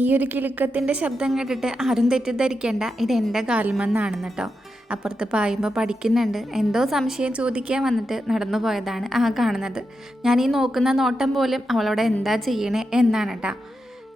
ഈ ഒരു കിലുക്കത്തിന്റെ ശബ്ദം കേട്ടിട്ട് ആരും തെറ്റിദ്ധരിക്കേണ്ട. ഇത് എന്റെ കാൽമെന്നാണെന്ന് കേട്ടോ അപ്പുറത്ത് പായുമ്പോൾ പഠിക്കുന്നുണ്ട്. എന്തോ സംശയം ചോദിക്കാൻ വന്നിട്ട് നടന്നു പോയതാണ് ആ കാണുന്നത്. ഞാൻ ഈ നോക്കുന്ന നോട്ടം പോലും അവളോട് എന്താ ചെയ്യണേ എന്നാണ് കേട്ടോ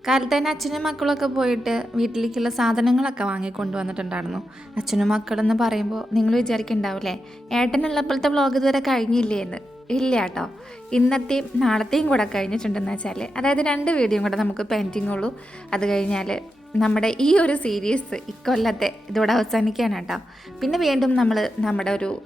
കാലത്ത് തന്നെ അച്ഛനും മക്കളൊക്കെ പോയിട്ട് വീട്ടിലേക്കുള്ള സാധനങ്ങളൊക്കെ വാങ്ങിക്കൊണ്ട് വന്നിട്ടുണ്ടായിരുന്നു അച്ഛനും മക്കളെന്ന് പറയുമ്പോൾ നിങ്ങൾ വിചാരിക്കുന്നുണ്ടാവില്ലേ ഏട്ടനുള്ളപ്പോഴത്തെ വ്ളോഗ് ഇതുവരെ കഴിഞ്ഞില്ലേ എന്ന്? ഇല്ല കേട്ടോ. ഇന്നത്തെയും നാളത്തെയും കൂടെ കഴിഞ്ഞിട്ടുണ്ടെന്ന് വെച്ചാൽ അതായത് രണ്ട് വീഡിയോയും കൂടെ നമുക്ക് പെയിന്റിംഗ് ഉള്ളൂ. അത് കഴിഞ്ഞാൽ നമ്മുടെ ഈ ഒരു സീരീസ് ഇക്കൊല്ലത്തെ ഇതോടെ അവസാനിക്കാനാണ് കേട്ടോ. പിന്നെ വീണ്ടും നമ്മൾ നമ്മുടെ ഒരു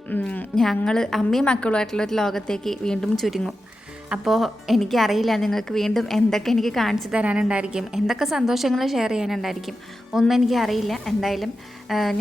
ഞങ്ങൾ അമ്മയും മക്കളുമായിട്ടുള്ള ഒരു ലോകത്തേക്ക് വീണ്ടും ചുരുങ്ങും. അപ്പോൾ എനിക്കറിയില്ല നിങ്ങൾക്ക് വീണ്ടും എന്തൊക്കെ എനിക്ക് കാണിച്ചു തരാനുണ്ടായിരിക്കും എന്തൊക്കെ സന്തോഷങ്ങൾ ഷെയർ ചെയ്യാനുണ്ടായിരിക്കും ഒന്നും എനിക്കറിയില്ല. എന്തായാലും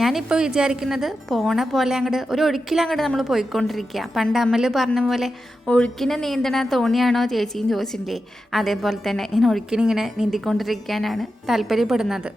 ഞാനിപ്പോൾ വിചാരിക്കുന്നത് പോണ പോലെ അങ്ങോട്ട് ഒരു ഒഴുക്കിലങ്ങോട്ട് നമ്മൾ പോയിക്കൊണ്ടിരിക്കുക പണ്ട് അമ്മൽ പറഞ്ഞ പോലെ ഒഴുക്കിന് നീന്തണ തോണിയാണോ ചേച്ചിയും ചോദിച്ചിട്ടില്ലേ അതേപോലെ തന്നെ ഞാൻ ഒഴുക്കിനിങ്ങനെ നീന്തിക്കൊണ്ടിരിക്കാനാണ് താല്പര്യപ്പെടുന്നത്.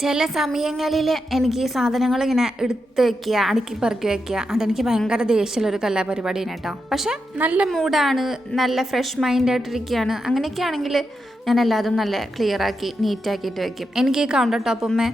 ചില സമയങ്ങളിൽ എനിക്ക് ഈ സാധനങ്ങൾ ഇങ്ങനെ എടുത്ത് വെക്കുക അടുക്കി പെറുക്കി വെക്കുക അതെനിക്ക് ഭയങ്കര ദേഷ്യമുള്ളൊരു കലാപരിപാടിയാണ് കേട്ടോ. പക്ഷെ നല്ല മൂഡാണ് നല്ല ഫ്രഷ് മൈൻഡായിട്ടിരിക്കുകയാണ് അങ്ങനെയൊക്കെ ആണെങ്കിൽ ഞാൻ എല്ലാതും നല്ല ക്ലിയർ ആക്കി നീറ്റാക്കിയിട്ട് വെക്കും. എനിക്ക് ഈ കൗണ്ടർ ടോപ്പുമ്മേ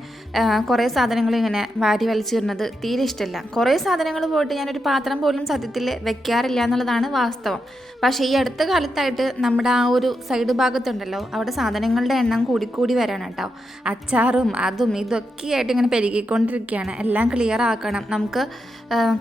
കുറേ സാധനങ്ങൾ ഇങ്ങനെ വാരി വലിച്ചിരുന്നത് തീരെ ഇഷ്ടമില്ല കുറേ സാധനങ്ങൾ പോയിട്ട് ഞാനൊരു പാത്രം പോലും സത്യത്തിൽ വെക്കാറില്ല എന്നുള്ളതാണ് വാസ്തവം. പക്ഷേ ഈ അടുത്ത കാലത്തായിട്ട് നമ്മുടെ ആ ഒരു സൈഡ് ഭാഗത്തുണ്ടല്ലോ അവിടെ സാധനങ്ങളുടെ എണ്ണം കൂടിക്കൂടി വരാണ് കേട്ടോ. അച്ചാറും അതും ഇതൊക്കെ ആയിട്ട് ഇങ്ങനെ പെരുകിക്കൊണ്ടിരിക്കുകയാണ്. എല്ലാം ക്ലിയർ ആക്കണം. നമുക്ക്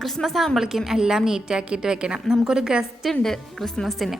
ക്രിസ്മസ് ആകുമ്പോഴേക്കും എല്ലാം നീറ്റാക്കിയിട്ട് വെക്കണം. നമുക്കൊരു ഗസ്റ്റ് ഉണ്ട് ക്രിസ്മസിന്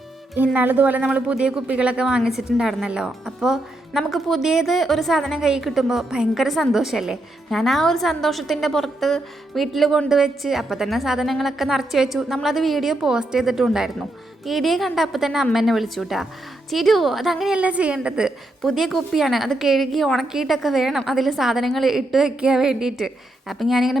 ഇന്നാളിതുപോലെ നമ്മൾ പുതിയ കുപ്പികളൊക്കെ വാങ്ങിച്ചിട്ടുണ്ടായിരുന്നല്ലോ. അപ്പോൾ നമുക്ക് പുതിയത് ഒരു സാധനം കൈ കിട്ടുമ്പോൾ ഭയങ്കര സന്തോഷമല്ലേ? ഞാൻ ആ ഒരു സന്തോഷത്തിന്റെ പുറത്ത് വീട്ടിൽ കൊണ്ടുവച്ച് അപ്പോൾ തന്നെ സാധനങ്ങളൊക്കെ നിറച്ച് വെച്ചു. നമ്മളത് വീഡിയോ പോസ്റ്റ് ചെയ്തിട്ടുണ്ടായിരുന്നു. വീഡിയോ കണ്ട അപ്പോൾ തന്നെ അമ്മ എന്നെ വിളിച്ചു കേട്ടാ ചിരു അതങ്ങനെയല്ല ചെയ്യേണ്ടത്? പുതിയ കുപ്പിയാണ്. അത് കഴുകി ഉണക്കിയിട്ടൊക്കെ വേണം. അതിൽ സാധനങ്ങൾ ഇട്ട് വയ്ക്കാൻ വേണ്ടിയിട്ട്. അപ്പം ഞാനിങ്ങനെ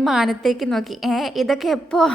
മാനത്തേക്ക് നോക്കി. ഏ ഇതൊക്കെ എപ്പോൾ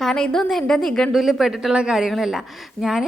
കാരണം ഇതൊന്നും എന്റെ നിഘണ്ടുവിൽ പെട്ടിട്ടുള്ള കാര്യങ്ങളല്ല. ഞാൻ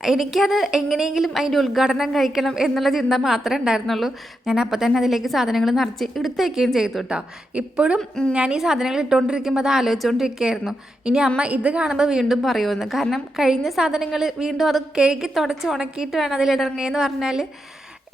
എനിക്കത് എങ്ങനെയെങ്കിലും അതിന്റെ ഉദ്ഘാടനം കഴിക്കണം എന്നുള്ള ചിന്ത മാത്രമേ ഉണ്ടായിരുന്നുള്ളൂ. ഞാൻ അപ്പോൾ തന്നെ അതിലേക്ക് സാധനങ്ങൾ നിറച്ച് എടുത്തേക്കുകയും ചെയ്തു കേട്ടോ ഇപ്പോഴും ഞാൻ ഈ സാധനങ്ങൾ ഇട്ടുകൊണ്ടിരിക്കുമ്പോൾ അത് ആലോചിച്ചുകൊണ്ടിരിക്കുകയായിരുന്നു. ഇനി അമ്മ ഇത് കാണുമ്പോൾ വീണ്ടും പറയുമെന്ന്. കാരണം കഴിഞ്ഞ സാധനങ്ങൾ വീണ്ടും അത് കേക്ക് തുടച്ച് ഉണക്കിയിട്ട് വേണം അതിലിടങ്ങിയെന്ന് പറഞ്ഞാൽ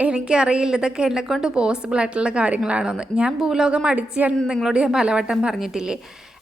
എനിക്കറിയില്ല. ഇതൊക്കെ എന്നെ കൊണ്ട് പോസിബിൾ ആയിട്ടുള്ള കാര്യങ്ങളാണോന്ന്. ഞാൻ ഭൂലോകം അടിച്ചാണ് നിങ്ങളോട് ഞാൻ പലവട്ടം പറഞ്ഞിട്ടില്ലേ.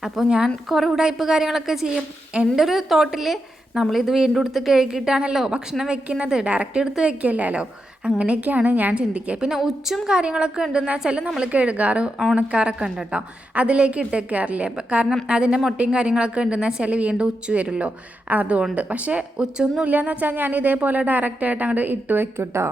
അപ്പോൾ ഞാൻ കുറേ ഉടായ്പ കാര്യങ്ങളൊക്കെ ചെയ്യും. എന്റെ ഒരു തോട്ടിൽ നമ്മളിത് വീണ്ടും എടുത്ത് കഴുകിയിട്ടാണല്ലോ ഭക്ഷണം വെക്കുന്നത്. ഡയറക്റ്റ് എടുത്ത് വെക്കില്ലല്ലോ. അങ്ങനെയൊക്കെയാണ് ഞാൻ ചിന്തിക്കുക. പിന്നെ ഉച്ചും കാര്യങ്ങളൊക്കെ ഉണ്ടെന്ന് വെച്ചാൽ നമ്മൾ കഴുകാറ് ഉണക്കാറൊക്കെ ഉണ്ട് കേട്ടോ. അതിലേക്ക് ഇട്ടേക്കാറില്ല കാരണം അതിന്റെ മുട്ടയും കാര്യങ്ങളൊക്കെ ഉണ്ടെന്ന് വെച്ചാൽ വീണ്ടും ഉച്ചു വരുമല്ലോ. അതുകൊണ്ട്. പക്ഷേ ഉച്ചൊന്നും ഇല്ലയെന്ന് വെച്ചാൽ ഞാൻ ഇതേപോലെ ഡയറക്റ്റായിട്ട് അങ്ങോട്ട് ഇട്ട് വെക്കും കേട്ടോ.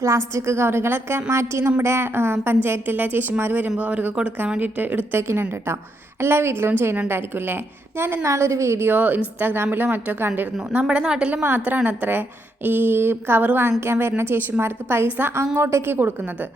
പ്ലാസ്റ്റിക് കവറുകളൊക്കെ മാറ്റി നമ്മുടെ പഞ്ചായത്തിലെ ചേച്ചിമാർ വരുമ്പോൾ അവർക്ക് കൊടുക്കാൻ വേണ്ടിയിട്ട് എടുത്തേക്കുന്നുണ്ട് കേട്ടോ. എല്ലാ വീട്ടിലും ചെയ്യുന്നുണ്ടായിരിക്കും അല്ലേ ഞാൻ ഇന്നാളൊരു വീഡിയോ ഇൻസ്റ്റാഗ്രാമിലോ മറ്റോ കണ്ടിരുന്നു. നമ്മുടെ നാട്ടിൽ മാത്രമാണ് അത്രേ ഈ കവർ വാങ്ങിക്കാൻ വരുന്ന ചേച്ചിമാർക്ക് പൈസ അങ്ങോട്ടേക്ക് കൊടുക്കുന്നത്.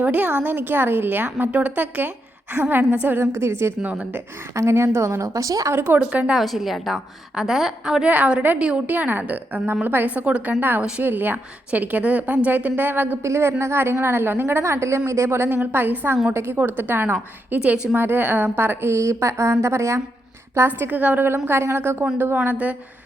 എവിടെയാണെന്ന് എനിക്കറിയില്ല. മറ്റിടത്തൊക്കെ വേണമെന്ന് വെച്ചാൽ അവർ നമുക്ക് തിരിച്ചു തരുന്നു തോന്നുന്നുണ്ട്. അങ്ങനെയാന്ന് തോന്നുന്നു. പക്ഷേ അവർ കൊടുക്കേണ്ട ആവശ്യമില്ല കേട്ടോ. അത് അവരുടെ അവരുടെ ഡ്യൂട്ടിയാണ് അത്. നമ്മൾ പൈസ കൊടുക്കേണ്ട ആവശ്യമില്ല. ശരിക്കത് പഞ്ചായത്തിന്റെ വകുപ്പിൽ വരുന്ന കാര്യങ്ങളാണല്ലോ. നിങ്ങളുടെ നാട്ടിലും ഇതേപോലെ നിങ്ങൾ പൈസ അങ്ങോട്ടേക്ക് കൊടുത്തിട്ടാണോ? ഈ ചേച്ചിമാർ ഈ എന്താ പറയുക പ്ലാസ്റ്റിക് കവറുകളും കാര്യങ്ങളൊക്കെ കൊണ്ടുപോകണത്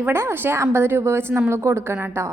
ഇവിടെ പക്ഷേ അമ്പത് രൂപ വെച്ച് നമ്മൾ കൊടുക്കണം കേട്ടോ.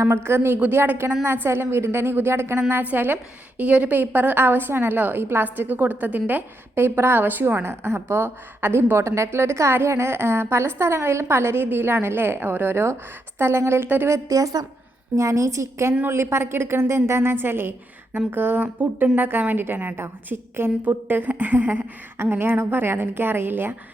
നമുക്ക് നികുതി അടയ്ക്കണം എന്ന് വെച്ചാലും വീടിന്റെ നികുതി അടയ്ക്കണം എന്ന് വെച്ചാലും ഈ ഒരു പേപ്പർ ആവശ്യമാണല്ലോ. ഈ പ്ലാസ്റ്റിക് കൊടുത്തതിന്റെ പേപ്പർ ആവശ്യമാണ്. അപ്പോൾ അത് ഇമ്പോർട്ടന്റ് ആയിട്ടുള്ള ഒരു കാര്യമാണ്. പല സ്ഥലങ്ങളിലും പല രീതിയിലാണ് അല്ലേ? ഓരോരോ സ്ഥലങ്ങളിലത്തെ ഒരു വ്യത്യാസം. ഞാൻ ഈ ചിക്കൻ ഉള്ളി പറക്കി എടുക്കുന്നത് എന്താണെന്ന് വെച്ചാലേ നമുക്ക് പുട്ടുണ്ടാക്കാൻ വേണ്ടിയിട്ടാണ് കേട്ടോ. ചിക്കൻ പുട്ട്. അങ്ങനെയാണോ പറയാമെന്ന് എനിക്കറിയില്ല.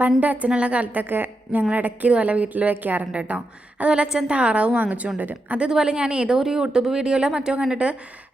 പണ്ട് അച്ഛനുള്ള കാലത്തൊക്കെ ഞങ്ങൾ ഇടയ്ക്ക് ഇതുപോലെ വീട്ടിൽ വെക്കാറുണ്ട് കേട്ടോ. അതുപോലെ അച്ഛൻ താറാവ് വാങ്ങിച്ചു കൊണ്ടുവരും. അത് ഇതുപോലെ ഞാൻ ഏതോ ഒരു യൂട്യൂബ് വീഡിയോയിലോ മറ്റോ കണ്ടിട്ട്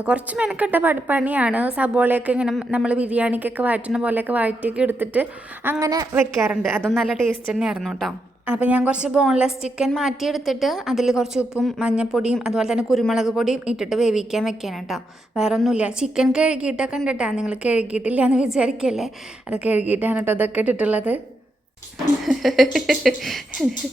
കുറച്ച് മെനക്കെട്ട പണി- പണിയാണ്. സബോളയൊക്കെ ഇങ്ങനെ നമ്മൾ ബിരിയാണിക്കൊക്കെ വഴറ്റുന്ന പോലെയൊക്കെ വഴറ്റിയൊക്കെ എടുത്തിട്ട് അങ്ങനെ വെക്കാറുണ്ട്. അതും നല്ല ടേസ്റ്റ് തന്നെയായിരുന്നു കേട്ടോ. അപ്പോൾ ഞാൻ കുറച്ച് ബോൺലെസ് ചിക്കൻ മാറ്റിയെടുത്തിട്ട് അതിൽ കുറച്ച് ഉപ്പും മഞ്ഞപ്പൊടിയും അതുപോലെ തന്നെ കുരുമുളക് പൊടിയും ഇട്ടിട്ട് വേവിക്കാൻ വെക്കാൻ കേട്ടോ. വേറെ ഒന്നുമില്ല ചിക്കൻ കഴുകിയിട്ടൊക്കെ ഉണ്ട് കേട്ടോ നിങ്ങൾ കഴുകിയിട്ടില്ല എന്ന് വിചാരിക്കല്ലേ? അത് കഴുകിയിട്ടാണ് കേട്ടോ ഇതൊക്കെ ഇട്ടിട്ടുള്ളത്.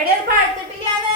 എടി അത് പഴുത്തിട്ടില്ലാന്ന്.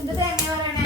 എന്ത് തേങ്ങ പറയണേ?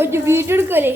ഒരു വീഡിയോ എടുക്കല്ലേ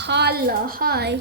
hello hi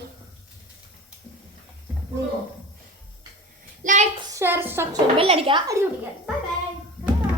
like share subscribe ബെല്ലടിക്കുക അടി കുടിക്കുക. ബൈ ബൈ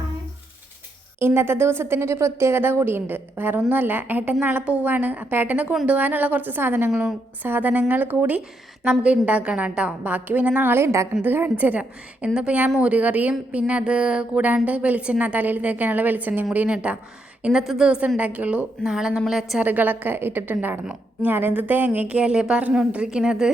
ഇന്നത്തെ ദിവസത്തിനൊരു പ്രത്യേകത കൂടിയുണ്ട്. വേറെ ഒന്നുമല്ല ഏട്ടൻ നാളെ പോവാണ്. അപ്പം ഏട്ടനെ കൊണ്ടുപോകാനുള്ള കുറച്ച് സാധനങ്ങളും സാധനങ്ങൾ കൂടി നമുക്ക് ഉണ്ടാക്കണം കേട്ടോ. ബാക്കി പിന്നെ നാളെ ഉണ്ടാക്കുന്നത് കാണിച്ചു തരാം. ഇന്നിപ്പോൾ ഞാൻ മോരുകറിയും പിന്നെ അത് കൂടാണ്ട് വെളിച്ചെണ്ണ തലയിൽ തേക്കാനുള്ള വെളിച്ചെണ്ണയും കൂടി ഇട്ടാ ഇന്നത്തെ ദിവസം ഉണ്ടാക്കിയുള്ളൂ. നാളെ നമ്മൾ അച്ചാറുകളൊക്കെ ഇട്ടിട്ടുണ്ടായിരുന്നു. ഞാനെന്ത് തേങ്ങയ്ക്കല്ലേ പറഞ്ഞുകൊണ്ടിരിക്കുന്നത്?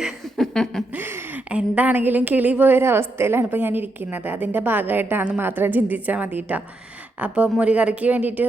എന്താണെങ്കിലും കിളി പോയൊരവസ്ഥയിലാണ് ഇപ്പോൾ ഞാൻ ഇരിക്കുന്നത്. അതിന്റെ ഭാഗമായിട്ടാണെന്ന് മാത്രം ചിന്തിച്ചാൽ മതി കേട്ടോ. അപ്പോൾ മോരുകറിക്ക് വേണ്ടിയിട്ട്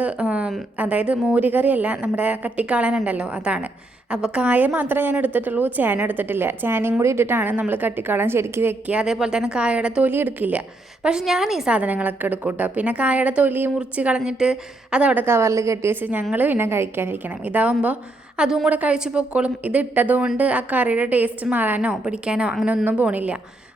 അതായത് മോരുകറിയല്ല നമ്മുടെ കട്ടിക്കാളനുണ്ടല്ലോ അതാണ്. അപ്പോൾ കായ മാത്രമേ ഞാൻ എടുത്തിട്ടുള്ളൂ ചേന എടുത്തിട്ടില്ല. ചേനയും കൂടി ഇട്ടിട്ടാണ് നമ്മൾ കട്ടിക്കാളൻ ശരിക്ക് വെക്കുക. അതേപോലെ തന്നെ കായയുടെ തൊലി എടുക്കില്ല. പക്ഷെ ഞാൻ ഈ സാധനങ്ങളൊക്കെ എടുക്കും കേട്ടോ. പിന്നെ കായയുടെ തൊലി മുറിച്ച് കളഞ്ഞിട്ട് അതവിടെ കവറിൽ കെട്ടി വെച്ച് ഞങ്ങൾ പിന്നെ കഴിക്കാനിരിക്കണം. ഇതാവുമ്പോൾ അതും കൂടെ കഴിച്ചു പൊക്കോളും. ഇത് ഇട്ടതുകൊണ്ട് ആ കറിയുടെ ടേസ്റ്റ് മാറാനോ പിടിക്കാനോ അങ്ങനെ ഒന്നും പോണില്ല.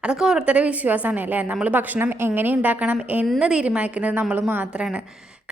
അതൊക്കെ ഓരോരുത്തരുടെ വിശ്വാസമാണ് അല്ലേ നമ്മൾ ഭക്ഷണം എങ്ങനെ ഉണ്ടാക്കണം എന്ന് തീരുമാനിക്കുന്നത് നമ്മൾ മാത്രമാണ്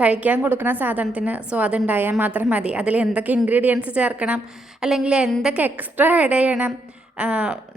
കഴിക്കാൻ കൊടുക്കുന്ന സാധനത്തിന് സ്വാദ് ഉണ്ടായാൽ മാത്രം മതി. അതിൽ എന്തൊക്കെ ഇൻഗ്രീഡിയൻസ് ചേർക്കണം? അല്ലെങ്കിൽ എന്തൊക്കെ എക്സ്ട്രാ ആഡ് ചെയ്യണം?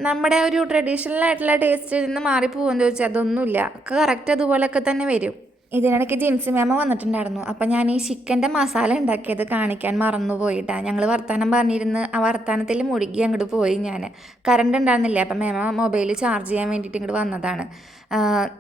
നമ്മുടെ ഒരു ട്രഡീഷണൽ ആയിട്ടുള്ള ടേസ്റ്റിൽ നിന്ന് മാറിപ്പോകുമെന്ന് ചോദിച്ചാൽ അതൊന്നുമില്ല. കറക്റ്റ് അതുപോലൊക്കെ തന്നെ വരും. ഇതിനിടയ്ക്ക് ജിൻസി മാമ വന്നിട്ടുണ്ടായിരുന്നു. അപ്പം ഞാൻ ഈ ചിക്കന്റെ മസാല ഉണ്ടാക്കിയത് കാണിക്കാൻ മറന്നുപോയിട്ടാണ് ഞങ്ങൾ വർത്തമാനം പറഞ്ഞിരുന്ന് ആ വർത്തമാനത്തിൽ മുഴുകി അങ്ങോട്ട് പോയി ഞാൻ കറണ്ട് ഉണ്ടായിരുന്നില്ല? അപ്പം മാമ മൊബൈൽ ചാർജ് ചെയ്യാൻ വേണ്ടിയിട്ട് ഇങ്ങോട്ട് വന്നതാണ്.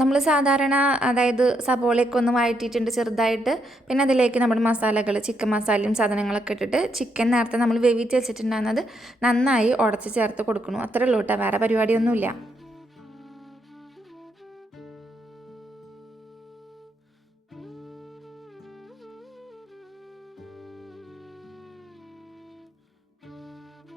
നമ്മൾ സാധാരണ അതായത് സബോളയൊക്കെ ഒന്ന് വഴറ്റിയിട്ടുണ്ട് ചെറുതായിട്ട്. പിന്നെ അതിലേക്ക് നമ്മുടെ മസാലകൾ ചിക്കൻ മസാലയും സാധനങ്ങളൊക്കെ ഇട്ടിട്ട് ചിക്കൻ നേരത്തെ നമ്മൾ വേവിച്ച് വെച്ചിട്ടുണ്ടാകുന്നത് നന്നായി ഉടച്ച് ചേർത്ത് കൊടുക്കണു. അത്രേ ഉള്ളൂ കേട്ടോ. വേറെ പരിപാടിയൊന്നുമില്ല.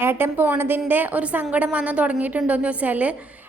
ഏട്ടൻ പോണതിന്റെ ഒരു സങ്കടം വന്ന് തുടങ്ങിയിട്ടുണ്ടോ എന്ന് ചോദിച്ചാൽ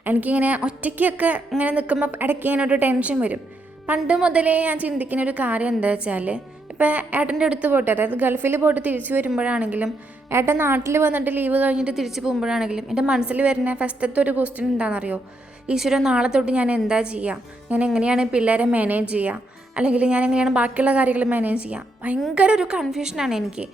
എനിക്കിങ്ങനെ ഒറ്റയ്ക്കൊക്കെ ഇങ്ങനെ നിൽക്കുമ്പോൾ ഇടയ്ക്ക് ഇങ്ങനെ ഒരു ടെൻഷൻ വരും. പണ്ട് മുതലേ ഞാൻ ചിന്തിക്കുന്ന ഒരു കാര്യം എന്താ വെച്ചാൽ ഇപ്പോൾ ഏട്ടന്റെ അടുത്ത് പോയിട്ട് അതായത് ഗൾഫിൽ പോയിട്ട് തിരിച്ചു വരുമ്പോഴാണെങ്കിലും ഏട്ടൻ നാട്ടിൽ വന്നിട്ട് ലീവ് കഴിഞ്ഞിട്ട് തിരിച്ചു പോകുമ്പോഴാണെങ്കിലും എന്റെ മനസ്സിൽ വരുന്ന ഫസ്റ്റത്തെ ഒരു ക്വസ്റ്റ്യൻ എന്താണെന്നറിയോ ഈശ്വരൻ നാളെ തൊട്ട് ഞാൻ എന്താ ചെയ്യുക ഞാൻ എങ്ങനെയാണ് പിള്ളേരെ മാനേജ് ചെയ്യുക അല്ലെങ്കിൽ ഞാൻ എങ്ങനെയാണ് ബാക്കിയുള്ള കാര്യങ്ങൾ മാനേജ് ചെയ്യുക ഭയങ്കര ഒരു കൺഫ്യൂഷനാണ് എനിക്ക്.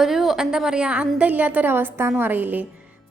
ഒരു എന്താ പറയുക അന്തമില്ലാത്തൊരവസ്ഥ എന്ന് പറയില്ലേ?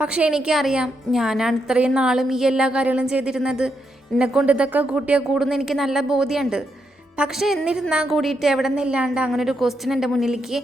പക്ഷേ എനിക്കറിയാം ഞാനാണ് ഇത്രയും നാളും ഈ എല്ലാ കാര്യങ്ങളും ചെയ്തിരുന്നത്. എന്നെക്കൊണ്ട് ഇതൊക്കെ കൂട്ടിയാൽ കൂടുന്ന എനിക്ക് നല്ല ബോധ്യമുണ്ട്. പക്ഷേ എന്നിരുന്നാൽ കൂടിയിട്ട് എവിടെ നിന്നില്ലാണ്ട് അങ്ങനെ ഒരു ക്വസ്റ്റ്യൻ എന്റെ മുന്നിലേക്ക്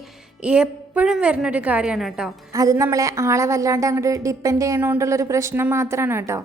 എപ്പോഴും വരുന്നൊരു കാര്യമാണ് കേട്ടോ. അത് നമ്മളെ ആളെ വല്ലാണ്ട് അങ്ങോട്ട് ഡിപ്പെൻഡ് ചെയ്യണോണ്ടുള്ളൊരു പ്രശ്നം മാത്രമാണ് കേട്ടോ.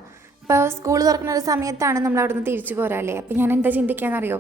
ഇപ്പോൾ സ്കൂൾ തുറക്കുന്ന ഒരു സമയത്താണ് നമ്മൾ അവിടുന്ന് തിരിച്ചു പോരാല്ലേ അപ്പം ഞാൻ എന്താ ചിന്തിക്കാന്നറിയോ?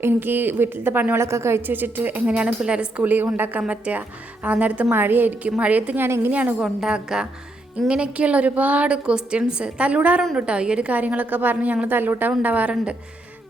എനിക്ക് വീട്ടിലത്തെ പണികളൊക്കെ കഴിച്ചു വെച്ചിട്ട് എങ്ങനെയാണ് പിള്ളേരെ സ്കൂളിൽ കൊണ്ടാക്കാൻ പറ്റുക? ആ നേരത്ത് മഴയായിരിക്കും. മഴയത്ത് ഞാൻ എങ്ങനെയാണ് കൊണ്ടാക്കുക? ഇങ്ങനെയൊക്കെയുള്ള ഒരുപാട് ക്വസ്റ്റ്യൻസ് തല്ലൂടാറുണ്ട് കേട്ടോ. ഈ ഒരു കാര്യങ്ങളൊക്കെ പറഞ്ഞ് ഞങ്ങൾ തല്ലൂട്ടാ ഉണ്ടാവാറുണ്ട്.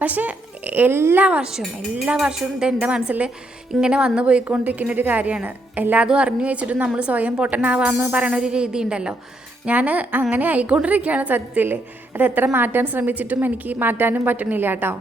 പക്ഷേ എല്ലാ വർഷവും എല്ലാ വർഷവും ഇത് എന്റെ മനസ്സിൽ ഇങ്ങനെ വന്നു പോയിക്കൊണ്ടിരിക്കുന്ന ഒരു കാര്യമാണ്. എല്ലാതും അറിഞ്ഞു വെച്ചിട്ട് നമ്മൾ സ്വയം പൊട്ടനാവാമെന്ന് പറയുന്ന ഒരു രീതി ഉണ്ടല്ലോ. ഞാൻ അങ്ങനെ ആയിക്കൊണ്ടിരിക്കുകയാണ് സത്യത്തിൽ. അത് എത്ര മാറ്റാൻ ശ്രമിച്ചിട്ടും എനിക്ക് മാറ്റാനും പറ്റണില്ല കേട്ടോ.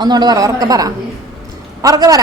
ഒന്നുകൊണ്ട് പറ ഉറക്കെ പറ. ഉറക്കെ പറ.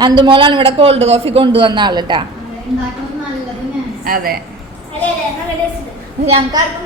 അന്തുമോളാണ് ഇവിടെ കോൾഡ് കോഫി കൊണ്ടുവന്ന ആൾ കേട്ടാ അതെ. ഞങ്ങൾക്ക് ആർക്കും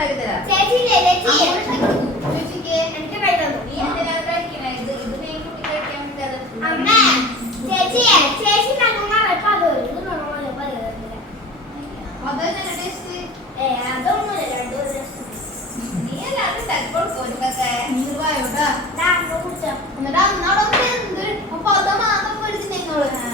ഇപ്പൊ അത് ഏ അതൊന്നുമില്ല രണ്ടു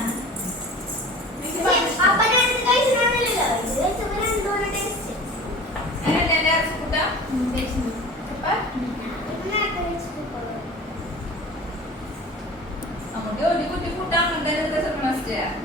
അപ്പൊ ഞാൻ ഇത് കഴിച്ചിട്ടാണല്ലോ ഇത് കഴിച്ചപ്പോ രണ്ടു ടേസ്റ്റ്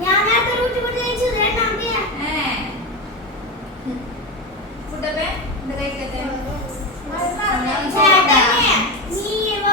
ഞാൻ നേരത്തെ റൂട്ടി കൊണ്ട് കഴിച്ചത് രണ്ടാമത്തെ ചേട്ടാ നീ അമ്മ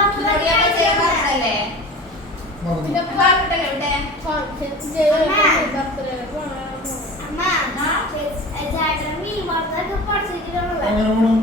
ചേട്ടാ നീ വാർത്തയൊക്കെ പഠിച്ചിട്ടുള്ളത് അങ്ങനെ പോണം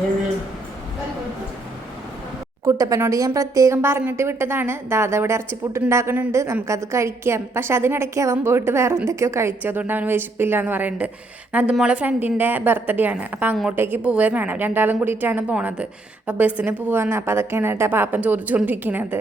എവിടെ കുട്ടപ്പനോട് ഞാൻ പ്രത്യേകം പറഞ്ഞിട്ട് വിട്ടതാണ്. ദാദ ഇവിടെ ഇറച്ചിപ്പുട്ട് ഉണ്ടാക്കുന്നുണ്ട് നമുക്കത് കഴിക്കാം. പക്ഷെ അതിനിടയ്ക്ക് അവൻ പോയിട്ട് വേറെ എന്തൊക്കെയോ കഴിച്ചു. അതുകൊണ്ട് അവൻ വിശപ്പില്ല എന്ന് പറയുന്നുണ്ട്. നന്ദമോളെ ഫ്രണ്ടിന്റെ ബർത്ത്ഡേ ആണ്. അപ്പോൾ അങ്ങോട്ടേക്ക് പോവുകയും വേണം. രണ്ടാളും കൂടിയിട്ടാണ് പോണത്. അപ്പോൾ ബസ്സിന് പോവാന്ന് അപ്പോൾ അതൊക്കെയാണ് കേട്ടോ പാപ്പൻ ചോദിച്ചുകൊണ്ടിരിക്കുന്നത്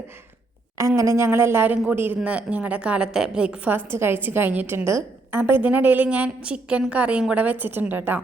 അങ്ങനെ ഞങ്ങൾ എല്ലാവരും കൂടി ഇരുന്ന് ഞങ്ങളുടെ കാലത്തെ ബ്രേക്ക്ഫാസ്റ്റ് കഴിച്ച് കഴിഞ്ഞിട്ടുണ്ട്. അപ്പോൾ ഇതിനിടയിൽ ഞാൻ ചിക്കൻ കറിയും കൂടെ വെച്ചിട്ടുണ്ട് കേട്ടോ.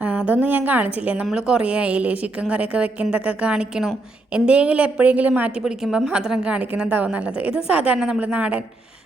അതൊന്നും ഞാൻ കാണിച്ചില്ലേ. നമ്മൾ കുറേ ആയില്ലേ? ചിക്കൻ കറിയൊക്കെ വെക്കുന്നതൊക്കെ കാണിക്കണോ. എന്തെങ്കിലും എപ്പോഴെങ്കിലും മാറ്റി പിടിക്കുമ്പോൾ മാത്രം കാണിക്കുന്നതാവും നല്ലത്. ഇത് സാധാരണ നമ്മൾ നാടൻ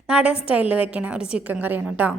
നാടൻ സ്റ്റൈലിൽ വെക്കുന്ന ഒരു ചിക്കൻ കറിയാണ് കേട്ടോ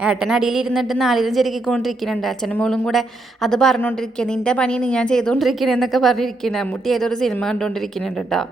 ഏട്ടൻ അടിയിൽ ഇരുന്നിട്ട് നാലിലും ചെരുക്കിക്കൊണ്ടിരിക്കുന്നുണ്ട്. അച്ഛനും മോളും കൂടെ അത് പറഞ്ഞുകൊണ്ടിരിക്കുക നിന്റെ പണിയാണ് ഞാൻ ചെയ്തുകൊണ്ടിരിക്കണെന്നൊക്കെ പറഞ്ഞിരിക്കുന്നത് അമ്മൂട്ടി ഏതൊരു സിനിമ കണ്ടുകൊണ്ടിരിക്കുന്നുണ്ട് കേട്ടോ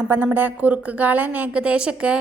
അപ്പം നമ്മുടെ കുറുക്ക് കാളൻ ഏകദേശമൊക്കെ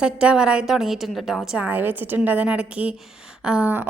സെറ്റാവാറായി തുടങ്ങിയിട്ടുണ്ട് കേട്ടോ ചായ വെച്ചിട്ടുണ്ട് അതിനിടയ്ക്ക്.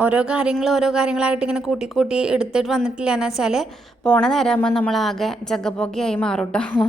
ഓരോ കാര്യങ്ങൾ ഓരോ കാര്യങ്ങളായിട്ട് ഇങ്ങനെ കൂട്ടി കൂട്ടി എടുത്തിട്ട് വന്നിട്ടില്ല. എന്ന് വെച്ചാൽ പോണ നേരമാകുമ്പോൾ നമ്മളാകെ ജഗപൊകയായി മാറും കേട്ടോ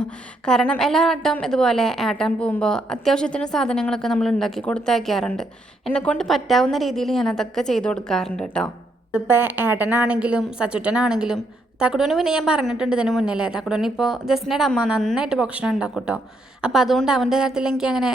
കാരണം എല്ലാ വട്ടം ഇതുപോലെ ഏട്ടൻ പോകുമ്പോൾ അത്യാവശ്യത്തിന് സാധനങ്ങളൊക്കെ നമ്മൾ ഉണ്ടാക്കി കൊടുത്തയക്കാറുണ്ട് എന്നെക്കൊണ്ട് പറ്റാവുന്ന രീതിയിൽ ഞാൻ അതൊക്കെ ചെയ്തു കൊടുക്കാറുണ്ട് കേട്ടോ ഇതിപ്പോൾ ഏട്ടനാണെങ്കിലും സച്ചുട്ടനാണെങ്കിലും തക്കുടൂന് പിന്നെ ഞാൻ പറഞ്ഞിട്ടുണ്ട് ഇതിന് മുന്നേ തക്കുടൂന് ഇപ്പോൾ ജസ്റ്റിനയുടെ അമ്മ നന്നായിട്ട് ഭക്ഷണം ഉണ്ടാക്കും കേട്ടോ അപ്പോൾ അതുകൊണ്ട് അവന്റെ കാര്യത്തിൽ എനിക്ക് അങ്ങനെ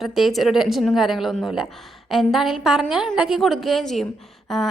പ്രത്യേകിച്ച് ഒരു ടെൻഷനും കാര്യങ്ങളൊന്നുമില്ല എന്താണെങ്കിലും പറഞ്ഞാൽ ഉണ്ടാക്കി കൊടുക്കുകയും ചെയ്യും.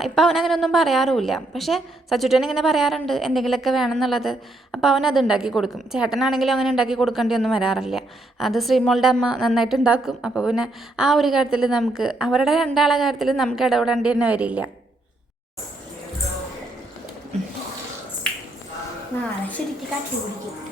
ഇപ്പോൾ അവൻ അങ്ങനെ ഒന്നും പറയാറുമില്ല. പക്ഷേ സച്ചുട്ടൻ ഇങ്ങനെ പറയാറുണ്ട് എന്തെങ്കിലുമൊക്കെ വേണമെന്നുള്ളത്. അപ്പോൾ അവൻ അത് ഉണ്ടാക്കി കൊടുക്കും. ചേട്ടനാണെങ്കിലും അങ്ങനെ ഉണ്ടാക്കി കൊടുക്കേണ്ടി ഒന്നും വരാറില്ല. അത് ശ്രീമോളുടെ അമ്മ നന്നായിട്ട് ഉണ്ടാക്കും. അപ്പോൾ പിന്നെ ആ ഒരു കാര്യത്തിൽ നമുക്ക് അവരുടെ രണ്ടാളെ കാര്യത്തിൽ നമുക്ക് ഇടപെടേണ്ടി തന്നെ വരില്ല.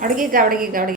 അവിടെ കേൾക്കാം അവിടെ കേൾക്കാം അവിടെ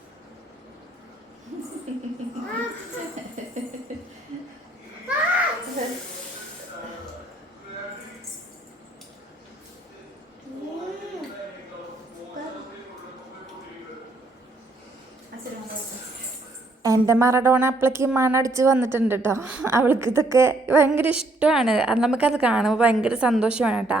എന്റെ മറഡോണ അപ്പളേക്ക് മണടിച്ച് വന്നിട്ടുണ്ട് കേട്ടോ അവൾക്ക് ഇതൊക്കെ ഭയങ്കര ഇഷ്ടമാണ്. അത് നമുക്കത് കാണുമ്പോൾ ഭയങ്കര സന്തോഷമാണ് കേട്ടോ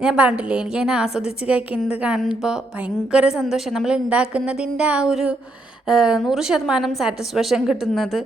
ഞാൻ പറഞ്ഞിട്ടില്ലേ എനിക്ക് അതിനെ ആസ്വദിച്ച് കഴിക്കുന്നത് കാണുമ്പോൾ ഭയങ്കര സന്തോഷം. നമ്മൾ ഉണ്ടാക്കുന്നതിന്റെ ആ ഒരു നൂറ് ശതമാനം സാറ്റിസ്ഫാക്ഷൻ കിട്ടുന്നത്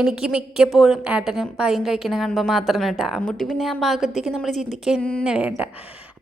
എനിക്ക് മിക്കപ്പോഴും ഏട്ടനും പായും കഴിക്കണ കാണുമ്പോൾ മാത്രമേ കേട്ടോ. അമ്മൂട്ടി പിന്നെ ആ ഭാഗത്തേക്ക് നമ്മൾ ചിന്തിക്കുക തന്നെ വേണ്ട.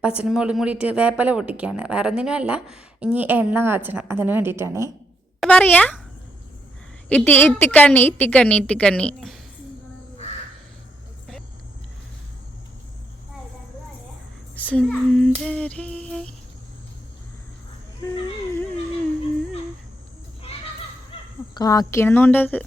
അച്ഛനും മോളും കൂടിയിട്ട് വേപ്പല പൊട്ടിക്കുകയാണ്. വേറെ ഒന്നിനും അല്ല ഇനി എണ്ണ കാച്ചണം. അതിന് വേണ്ടിയിട്ടാണേ. പറയാ? ഇത്തി ഇത്തിക്കണ്ണി ഇത്തിക്കണ്ണി ഇത്തിക്കണ്ണി. സുന്ദരിയെ. കാക്കിണെന്നുണ്ടത്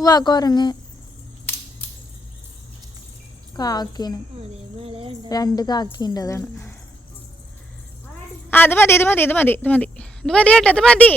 ഉവാ കുരങ്ങ് കാക്കിന് രണ്ട് കാക്കിയുണ്ട് അതാണ്. അത് മതി ഇത് മതി ഇത് മതി ഇത് മതി. ഇത് മതി കേട്ടോ ഇത് മതി.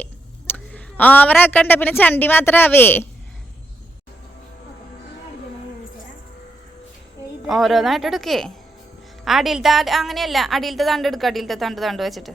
ഓവറാക്കണ്ട പിന്നെ ചണ്ടി മാത്രാവേ. ഓരോന്നായിട്ട് എടുക്കേ. അടിയിലത്തെ അങ്ങനെയല്ല അടിയിലത്തെ തണ്ട് എടുക്കുക അടിയിലത്തെ തണ്ട് തണ്ട് വെച്ചിട്ട്.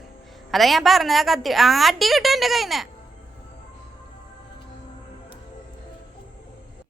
അതാ ഞാൻ പറഞ്ഞത് കത്തി അടി കിട്ടും എന്റെ കയ്യിൽ നിന്ന്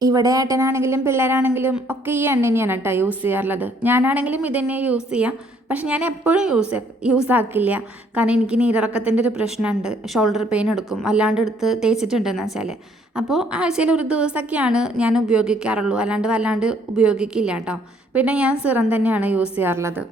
ഇവിടെ ഏട്ടനാണെങ്കിലും പിള്ളേരാണെങ്കിലും ഒക്കെ ഈ എണ്ണ തന്നെയാണ് കേട്ടോ യൂസ് ചെയ്യാറുള്ളത്. ഞാനാണെങ്കിലും ഇത് തന്നെ യൂസ് ചെയ്യാം. പക്ഷെ ഞാൻ എപ്പോഴും യൂസ് യൂസ് ആക്കില്ല. കാരണം എനിക്ക് നീരിറക്കത്തിന്റെ ഒരു പ്രശ്നമുണ്ട്. ഷോൾഡർ പെയിൻ എടുക്കും. അല്ലാണ്ട് എടുത്ത് തേച്ചിട്ടുണ്ടെന്ന് വെച്ചാൽ അപ്പോൾ ആഴ്ചയിൽ ഒരു ദിവസമൊക്കെയാണ് ഞാൻ ഉപയോഗിക്കാറുള്ളൂ. അല്ലാണ്ട് വല്ലാണ്ട് ഉപയോഗിക്കില്ല കേട്ടോ. പിന്നെ ഞാൻ സിറം തന്നെയാണ് യൂസ് ചെയ്യാറുള്ളത്.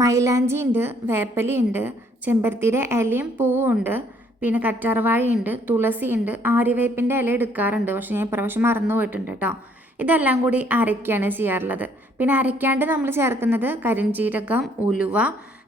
മൈലാഞ്ചി ഉണ്ട് വേപ്പലി ഉണ്ട് ചെമ്പരത്തിയുടെ ഇലയും പൂവും ഉണ്ട് പിന്നെ കറ്റാർവാഴയുണ്ട് തുളസിയുണ്ട് ആര്യവേപ്പിന്റെ ഇല എടുക്കാറുണ്ട്. പക്ഷേ ഞാൻ ഇപ്രാവശ്യം മറന്നു പോയിട്ടുണ്ട് കേട്ടോ. ഇതെല്ലാം കൂടി അരയ്ക്കാണ് ചെയ്യാറുള്ളത്. പിന്നെ അരയ്ക്കാണ്ട് നമ്മൾ ചേർക്കുന്നത് കരിഞ്ചീരകം ഉലുവ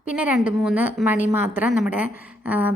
പിന്നെ രണ്ട് മൂന്ന് മണി മാത്രം നമ്മുടെ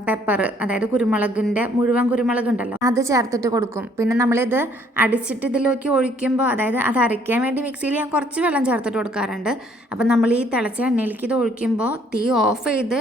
പെപ്പർ അതായത് കുരുമുളകിന്റെ മുഴുവൻ കുരുമുളക് ഉണ്ടല്ലോ അത് ചേർത്തിട്ട് കൊടുക്കും. പിന്നെ നമ്മളിത് അടിച്ചിട്ട് ഇതിലേക്ക് ഒഴിക്കുമ്പോൾ അതായത് അത് അരയ്ക്കാൻ വേണ്ടി മിക്സിയിൽ ഞാൻ കുറച്ച് വെള്ളം ചേർത്തിട്ട് കൊടുക്കാറുണ്ട്. അപ്പം നമ്മൾ ഈ തിളച്ച എണ്ണയിലേക്ക് ഇത് ഒഴിക്കുമ്പോൾ തീ ഓഫ് ചെയ്ത്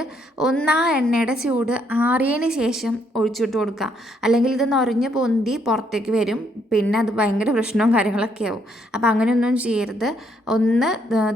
ഒന്നാ എണ്ണയുടെ ചൂട് ആറിയതിന് ശേഷം ഒഴിച്ചിട്ട് കൊടുക്കുക. അല്ലെങ്കിൽ ഇത് നൊറിഞ്ഞ് പൊന്തി പുറത്തേക്ക് വരും. പിന്നെ അത് ഭയങ്കര പ്രശ്നവും കാര്യങ്ങളൊക്കെ ആവും. അപ്പോൾ അങ്ങനെയൊന്നും ചെയ്യരുത്. ഒന്ന്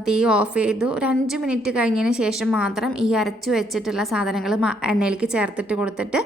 തീ ഓഫ് ചെയ്ത് ഒരു അഞ്ച് മിനിറ്റ് കഴിഞ്ഞതിന് ശേഷം മാത്രം ഈ അരച്ചു വെച്ചിട്ടുള്ള സാധനങ്ങൾ എണ്ണയിലേക്ക് ചേർത്തിട്ട് കൊടുത്തിട്ട്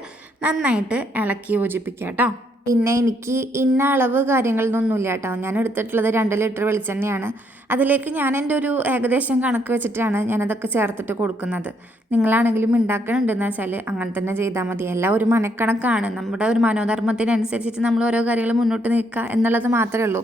നന്നായിട്ട് ഇളക്കി യോജിപ്പിക്കുക കേട്ടോ. പിന്നെ എനിക്ക് ഇന്ന അളവ് കാര്യങ്ങളൊന്നുമില്ല കേട്ടോ. ഞാൻ എടുത്തിട്ടുള്ളത് രണ്ട് ലിറ്റർ വെളിച്ചെണ്ണയാണ്. അതിലേക്ക് ഞാൻ എന്റെ ഒരു ഏകദേശം കണക്ക് വെച്ചിട്ടാണ് ഞാനതൊക്കെ ചേർത്തിട്ട് കൊടുക്കുന്നത്. നിങ്ങളാണെങ്കിലും ഉണ്ടാക്കണുണ്ടെന്ന് വെച്ചാൽ അങ്ങനെ തന്നെ ചെയ്താൽ മതി. എല്ലാം ഒരു മനക്കണക്കാണ്. നമ്മുടെ ഒരു മനോധർമ്മത്തിനനുസരിച്ചിട്ട് നമ്മൾ ഓരോ കാര്യങ്ങൾ മുന്നോട്ട് നീക്കുക എന്നുള്ളത് മാത്രമേ ഉള്ളൂ.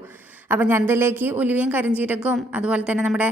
അപ്പോൾ ഞാൻ ഇതിലേക്ക് ഉലുവയും കരിഞ്ചീരകവും അതുപോലെ തന്നെ നമ്മുടെ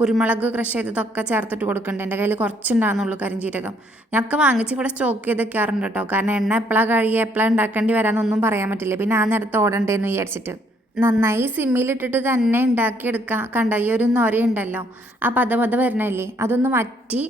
കുരുമുളക് ക്രഷ് ചെയ്തതൊക്കെ ചേർത്തിട്ട് കൊടുക്കുന്നുണ്ട് എന്റെ കയ്യിൽ കുറച്ചുണ്ടാകുന്നുള്ളൂ കരിഞ്ചീരകം. ഞങ്ങൾക്ക് വാങ്ങിച്ച് ഇവിടെ സ്റ്റോക്ക് ചെയ്ത് വെക്കാറുണ്ട് കേട്ടോ. കാരണം എണ്ണ എപ്പോഴാണ് കഴിയുക എപ്പോഴാണ് ഉണ്ടാക്കേണ്ടി വരാമെന്നൊന്നും പറയാൻ പറ്റില്ല. പിന്നെ ആ നേരത്ത് ഓടണ്ടേന്ന് വിചാരിച്ചിട്ട്. നന്നായി സിമ്മിലിട്ടിട്ട് തന്നെ ഉണ്ടാക്കിയെടുക്കുക കണ്ട ഈ ഒരു നൊരയുണ്ടല്ലോ ആ പത പത വരണല്ലേ? അതൊന്ന് മാറ്റി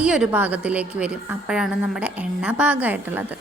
ഈ ഒരു ഭാഗത്തിലേക്ക് വരും. അപ്പോഴാണ് നമ്മുടെ എണ്ണ പാകമായിട്ടുള്ളത്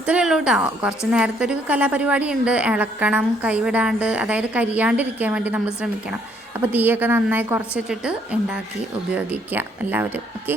ഇത്രയേ ഉള്ളൂ കേട്ടോ കുറച്ച് നേരത്തെ ഒരു കലാപരിപാടി ഉണ്ട് ഇളക്കണം കൈവിടാണ്ട് അതായത് കരിയാണ്ടിരിക്കാൻ വേണ്ടി നമ്മൾ ശ്രമിക്കണം. അപ്പോൾ തീയൊക്കെ നന്നായി കുറച്ചിട്ടിട്ട് ഉണ്ടാക്കി ഉപയോഗിക്കുക എല്ലാവരും. ഓക്കെ?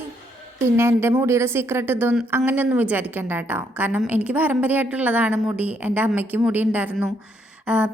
പിന്നെ എന്റെ മുടിയുടെ സീക്രട്ട് ഇതൊന്നും അങ്ങനെയൊന്നും വിചാരിക്കണ്ട കേട്ടോ. കാരണം എനിക്ക് പാരമ്പര്യമായിട്ടുള്ളതാണ് മുടി. എന്റെ അമ്മയ്ക്ക് മുടി ഉണ്ടായിരുന്നു.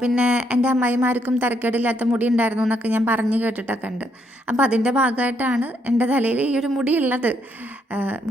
പിന്നെ എന്റെ അമ്മായിമാർക്കും തരക്കേടില്ലാത്ത മുടി ഉണ്ടായിരുന്നു എന്നൊക്കെ ഞാൻ പറഞ്ഞു കേട്ടിട്ടൊക്കെ ഉണ്ട്. അപ്പോൾ അതിന്റെ ഭാഗമായിട്ടാണ് എന്റെ തലയിൽ ഈ ഒരു മുടി ഉള്ളത്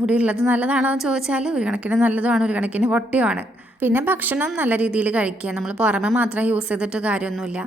മുടി ഉള്ളത് നല്ലതാണോ എന്ന് ചോദിച്ചാൽ ഒരു കണക്കിന് നല്ലതുമാണ് ഒരു കണക്കിന് പൊട്ടിയുമാണ്. പിന്നെ ഭക്ഷണം നല്ല രീതിയിൽ കഴിക്കുക. നമ്മൾ പുറമെ മാത്രം യൂസ് ചെയ്തിട്ട് കാര്യമൊന്നുമില്ല.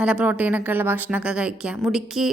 നല്ല പ്രോട്ടീനൊക്കെ ഉള്ള ഭക്ഷണമൊക്കെ കഴിക്കുക. മുടിക്ക്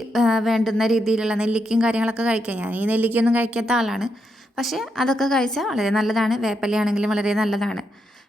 വേണ്ടുന്ന രീതിയിലുള്ള നെല്ലിക്കയും കാര്യങ്ങളൊക്കെ കഴിക്കുക. ഞാൻ ഈ നെല്ലിക്കയൊന്നും കഴിക്കാത്ത ആളാണ്. പക്ഷേ അതൊക്കെ കഴിച്ചാൽ വളരെ നല്ലതാണ്. വേപ്പലയാണെങ്കിലും വളരെ നല്ലതാണ്.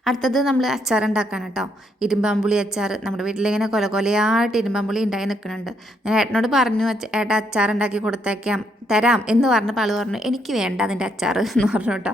അടുത്തത് നമ്മൾ അച്ചാർ ഉണ്ടാക്കാൻ കേട്ടോ ഇരുമ്പാമ്പുളി അച്ചാർ നമ്മുടെ വീട്ടിലിങ്ങനെ കൊല കൊലയായിട്ട് ഇരുമ്പാമ്പുളി ഉണ്ടായി നിൽക്കുന്നുണ്ട്. ഞാൻ ഏട്ടനോട് പറഞ്ഞു "അച്ഛ- ഏട്ടാ അച്ചാർ ഉണ്ടാക്കി കൊടുത്തേക്കാം തരാം എന്ന് പറഞ്ഞപ്പോൾ ആൾ പറഞ്ഞു എനിക്ക് വേണ്ട അതിന്റെ അച്ചാർ എന്ന് പറഞ്ഞു കേട്ടോ.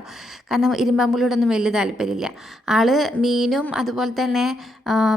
കാരണം ഇരുമ്പാമ്പുളിയോടൊന്നും വലിയ താല്പര്യമില്ല. ആൾ മീനും അതുപോലെ തന്നെ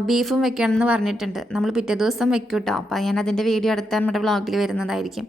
ബീഫും വെക്കണം എന്ന് പറഞ്ഞിട്ടുണ്ട്. നമ്മൾ പിറ്റേ ദിവസം വെക്കും കേട്ടോ. അപ്പോൾ ഞാൻ അതിന്റെ വീഡിയോ അടുത്ത നമ്മുടെ വ്ളോഗിൽ വരുന്നതായിരിക്കും.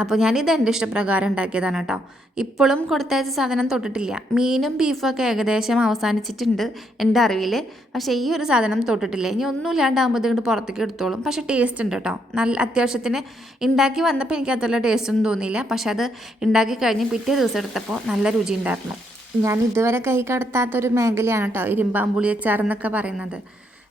അപ്പോൾ ഞാനിത് എന്റെ ഇഷ്ടപ്രകാരം ഉണ്ടാക്കിയതാണ് കേട്ടോ. ഇപ്പോഴും കൊടുത്തയച്ച സാധനം തൊട്ടിട്ടില്ല. മീനും ബീഫും ഒക്കെ ഏകദേശം അവസാനിച്ചിട്ടുണ്ട് എന്റെ അറിവിൽ പക്ഷേ ഈ ഒരു സാധനം തൊട്ടിട്ടില്ല. ഇനി ഒന്നും ഇല്ലാണ്ടാകുമ്പോൾ ഇതുകൊണ്ട് പുറത്തേക്ക് എടുത്തോളും. പക്ഷേ ടേസ്റ്റ് ഉണ്ട് കേട്ടോ. നല്ല അത്യാവശ്യത്തിന് ഉണ്ടാക്കി വന്നപ്പോൾ എനിക്ക് അത്ര ടേസ്റ്റൊന്നും തോന്നിയില്ല. പക്ഷേ അത് ഉണ്ടാക്കി കഴിഞ്ഞ് പിറ്റേ ദിവസം എടുത്തപ്പോൾ നല്ല രുചി ഉണ്ടായിരുന്നു. ഞാൻ ഇതുവരെ കൈ കടത്താത്തൊരു മേഖലയാണ് കേട്ടോ ഇരുമ്പാമ്പുളി അച്ചാർ എന്നൊക്കെ പറയുന്നത്.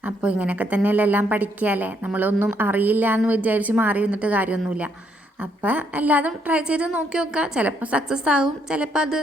അപ്പോൾ ഇങ്ങനെയൊക്കെ തന്നെയല്ലേ എല്ലാം പഠിക്കുക അല്ലേ? നമ്മളൊന്നും അറിയില്ല എന്ന് വിചാരിച്ച് മാറി നിന്നിട്ട് കാര്യമൊന്നുമില്ല. അപ്പം എല്ലാതും ട്രൈ ചെയ്ത് നോക്കി നോക്കുക ചിലപ്പോൾ സക്സസ് ആകും ചിലപ്പോൾ അത്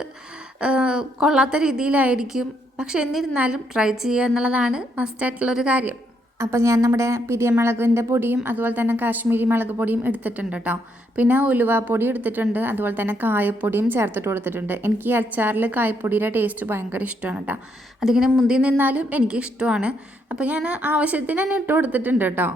കൊള്ളാത്ത രീതിയിലായിരിക്കും. പക്ഷെ എന്നിരുന്നാലും ട്രൈ ചെയ്യുക എന്നുള്ളതാണ് മസ്റ്റായിട്ടുള്ളൊരു കാര്യം. അപ്പം ഞാൻ നമ്മുടെ പിരിയമുളകിന്റെ പൊടിയും അതുപോലെ തന്നെ കാശ്മീരി മുളക് പൊടിയും എടുത്തിട്ടുണ്ട് കേട്ടോ പിന്നെ ഉലുവാപ്പൊടി എടുത്തിട്ടുണ്ട് അതുപോലെ തന്നെ കായപ്പൊടിയും ചേർത്തിട്ട് കൊടുത്തിട്ടുണ്ട്. എനിക്ക് ഈ അച്ചാറിൽ കായപ്പൊടിയുടെ ടേസ്റ്റ് ഭയങ്കര ഇഷ്ടമാണ് കേട്ടോ അതിങ്ങനെ മുന്തി നിന്നാലും എനിക്ക് ഇഷ്ടമാണ്. അപ്പോൾ ഞാൻ ആവശ്യത്തിന് തന്നെ ഇട്ട് കൊടുത്തിട്ടുണ്ട് കേട്ടോ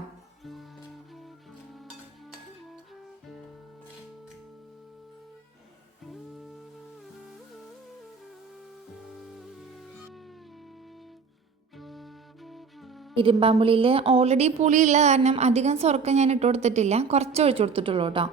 ഇരുമ്പാമ്പുളിയിൽ ഓൾറെഡി പുളിയുള്ള കാരണം അധികം സ്വർക്കം ഞാൻ ഇട്ട് കൊടുത്തിട്ടില്ല. കുറച്ച് ഒഴിച്ചു കൊടുത്തിട്ടുള്ളൂ കേട്ടോ.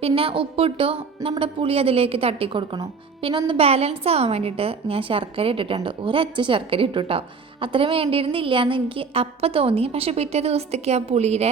പിന്നെ ഉപ്പിട്ടു നമ്മുടെ പുളി അതിലേക്ക് തട്ടി കൊടുക്കണം. പിന്നെ ഒന്ന് ബാലൻസ് ആവാൻ വേണ്ടിയിട്ട് ഞാൻ ശർക്കര ഇട്ടിട്ടുണ്ട്. ഒരച്ച് ശർക്കര ഇട്ടു കേട്ടോ അത്ര വേണ്ടിയിരുന്നില്ല എന്ന് എനിക്ക് അപ്പം തോന്നി. പക്ഷേ പിറ്റേ ദിവസത്തേക്ക് ആ പുളിയുടെ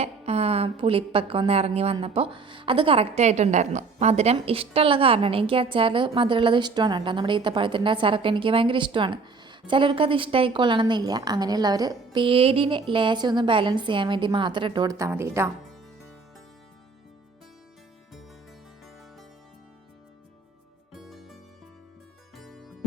പുളിപ്പൊക്കെ ഒന്ന് ഇറങ്ങി വന്നപ്പോൾ അത് കറക്റ്റായിട്ടുണ്ടായിരുന്നു മധുരം ഇഷ്ടമുള്ള കാരണമാണ്. എനിക്ക് അച്ചാർ മധുരമുള്ളത് ഇഷ്ടമാണ് കേട്ടോ. നമ്മുടെ ഈത്തപ്പഴത്തിന്റെ അച്ചാറൊക്കെ എനിക്ക് ഭയങ്കര ഇഷ്ടമാണ്. ചിലർക്ക് അത് ഇഷ്ടമായിക്കൊള്ളണമെന്നില്ല അങ്ങനെയുള്ളവർ പേരിന് ലേശം ഒന്ന് ബാലൻസ് ചെയ്യാൻ വേണ്ടി മാത്രം ഇട്ട് കൊടുത്താൽ മതി കേട്ടോ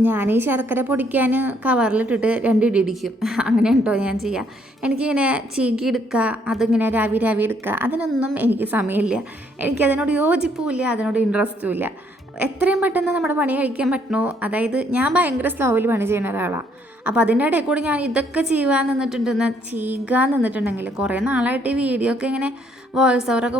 ഞാൻ ഈ ശർക്കര പൊടിക്കാൻ കവറിലിട്ടിട്ട് രണ്ട് ഇടി ഇടിക്കും. അങ്ങനെ ഉണ്ടോ ഞാൻ ചെയ്യുക എനിക്കിങ്ങനെ ചീകി എടുക്കുക അതിങ്ങനെ രാവി രാവി എടുക്കുക അതിനൊന്നും എനിക്ക് സമയമില്ല. എനിക്കതിനോട് യോജിപ്പുമില്ല അതിനോട് ഇൻട്രസ്റ്റും ഇല്ല. എത്രയും പെട്ടെന്ന് നമ്മുടെ പണി കഴിക്കാൻ പറ്റണോ? അതായത് ഞാൻ ഭയങ്കര സ്ലോവിൽ പണി ചെയ്യുന്ന ഒരാളാണ് അപ്പോൾ അതിന്റെ ഇടയിൽ കൂടി ഞാൻ ഇതൊക്കെ ചെയ്യുക നിന്നിട്ടുണ്ടെന്ന് ചെയ്യുക നിന്നിട്ടുണ്ടെങ്കിൽ കുറേ നാളായിട്ട് ഈ വീഡിയോ ഒക്കെ ഇങ്ങനെ വോയിസ് ഓവറൊക്കെ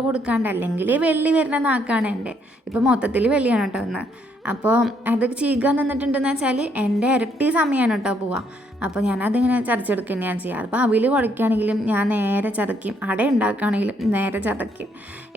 കൊടുക്കാണ്ട് അല്ലെങ്കിൽ വെള്ളി വരുന്ന നാക്കാണ് എന്റെ. ഇപ്പോൾ മൊത്തത്തിൽ വെള്ളിയാണ് കേട്ടോ ഇന്ന്. അപ്പോൾ അത് ചെയ്യുക നിന്നിട്ടുണ്ടെന്ന് വെച്ചാൽ എന്റെ ഇരട്ടി സമയമാണ് കേട്ടോ പോവുക അപ്പോൾ ഞാനതിങ്ങനെ ചതച്ചെടുക്കുക ഞാൻ ചെയ്യുക അപ്പോൾ അവിൽ കുഴക്കുകയാണെങ്കിലും ഞാൻ നേരെ ചതക്കും. അട ഉണ്ടാക്കുകയാണെങ്കിലും നേരെ ചതക്കും.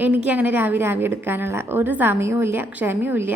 എനിക്ക് അങ്ങനെ രാവി രാവി എടുക്കാനുള്ള ഒരു സമയവും ഇല്ല ക്ഷമയും ഇല്ല.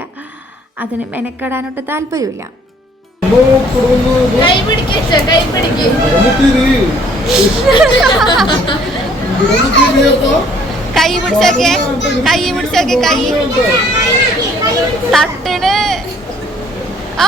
അതിന് മെനക്കെടാനൊട്ട് താല്പര്യമില്ല കൈ പിടിച്ചൊക്കെ കൈ പിടിച്ചോക്കെ കൈ. തട്ടിന്.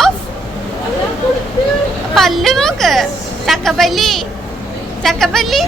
ഔഫ്. പല്ല് നോക്ക്. ചക്കപ്പല്ലി. ചക്കപ്പല്ലി.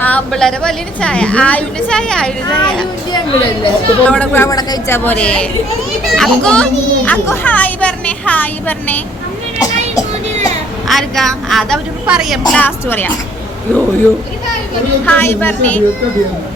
ആമ്പിളര് പല്ലിന് ചായ. ആയുവിന്റെ ചായ ആയുവിന്റെ ചായ. അവിടെ അവിടെ കഴിച്ചാ പോരെ. അക്കു അക്കു ഹായ് പറഞ്ഞേ ഹായ് പറഞ്ഞേ. ആർക്കാ? അത് അവർ പറയാം ലാസ്റ്റ് പറയാം. ഹായ് പറഞ്ഞേ.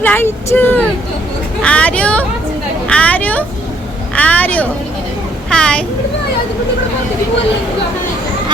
ലൈറ്റ് ആരു? ആരു? ആരു? ഹായ്.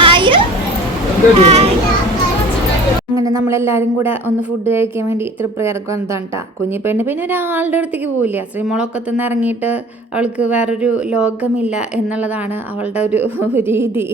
ആയു അങ്ങനെ നമ്മളെല്ലാരും കൂടെ ഒന്ന് ഫുഡ് കഴിക്കാൻ വേണ്ടി തൃപ്രയാർക്ക് വന്നതാണ് കേട്ടോ കുഞ്ഞിപ്പെണ്ണ് പിന്നെ ഒരാളുടെ അടുത്തേക്ക് പോവില്ല. ശ്രീമോളൊക്കത്തു നിന്ന് ഇറങ്ങിയിട്ട് അവൾക്ക് വേറൊരു ലോകമില്ല എന്നുള്ളതാണ് അവളുടെ ഒരു രീതി.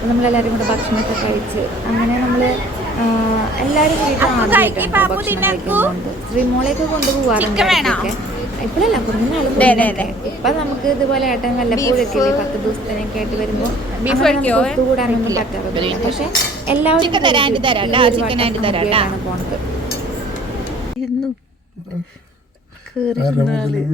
നമ്മളെല്ലാരും നമ്മളെല്ലാവരും കൂടെ ഭക്ഷണമൊക്കെ കഴിച്ച് അങ്ങനെ നമ്മൾ എല്ലാരും. കഴിക്കുന്നത്. ശ്രീമോളെയൊക്കെ കൊണ്ടുപോകാറുണ്ട്. ഇപ്പോഴല്ല കുറഞ്ഞ നാൾ. ഇപ്പൊ നമുക്ക് ഇതുപോലെ ഏട്ടൻ വല്ലപ്പോഴൊക്കെ ബീഫ്. പത്ത് ദിവസത്തിനൊക്കെ ആയിട്ട് വരുമ്പോ ബീഫ് കഴിക്കുവോ? ഒത്തുകൂടാനൊന്നും പറ്റാറില്ല പക്ഷെ എല്ലാവരും പോണത്.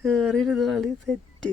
കേറിയിരുന്നാളി. സെറ്റ്.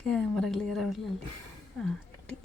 ക്യാമറ ക്ലിയർ ആവില്ലല്ലേ ആ കിട്ടി.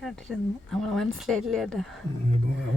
കേട്ടിരുന്നു നമ്മളെ മനസ്സിലായില്ല ചേട്ടാ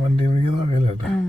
വണ്ടി വിളിക്കുന്ന അറിയില്ല ഹേയ്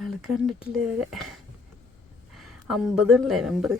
ആൾ കണ്ടിട്ടില്ല വരെ? അമ്പതല്ലേ number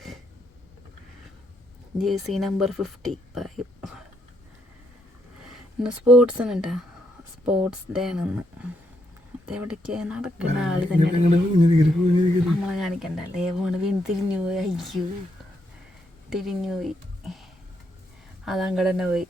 J C number fifty പറയും. ഇന്ന് സ്പോർട്സിന് ഉണ്ടാ സ്പോർട്സ് ഡേ ആണെന്ന് അതെവിടേക്ക് നടക്കുന്ന ആൾ തന്നെ നമ്മളെ കാണിക്കണ്ടല്ലേ പോണ് വീണ് തിരിഞ്ഞു പോയി. അയ്യോ. തിരിഞ്ഞു പോയി. അതങ്ങടെ തന്നെ പോയി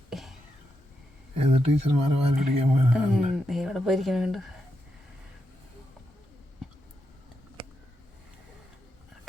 ടീച്ചർമാരെ ഇവിടെ പോയിരിക്കുന്നുണ്ട്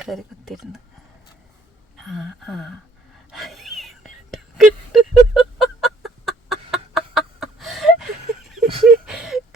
കയറി ആ ആ.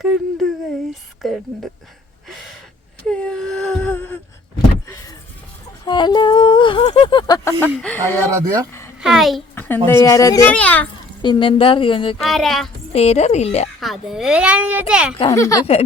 കണ്ടു ഗൈസ് കണ്ടു. ഹലോ ഹായ് എന്താ പിന്നെന്താ അറിയോ? ആരാ? പേരറിയില്ല.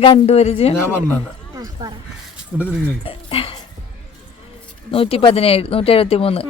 കണ്ടുപരിചയം നൂറ്റി പതിനേഴ് നൂറ്റി എഴുപത്തി മൂന്ന്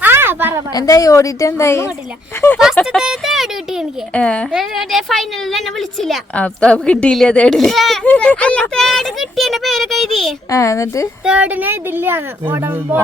ആ പറ. പറ എന്തായി? ഓടിട്ട് എന്തായി? കേട്ടില്ല ഫസ്റ്റത്തെ തേർഡ് കിട്ടി എനിക്ക്. ഏ, ഫൈനലിൽ എന്നെ വിളിച്ചില്ല. അപ്പൊ കിട്ടിയില്ല തേടിൽ തേ- തേ- അല്ല തേർഡ് കിട്ടി എന്റെ പേരൊക്കെ എഴുതി. ആ എന്നിട്ട്?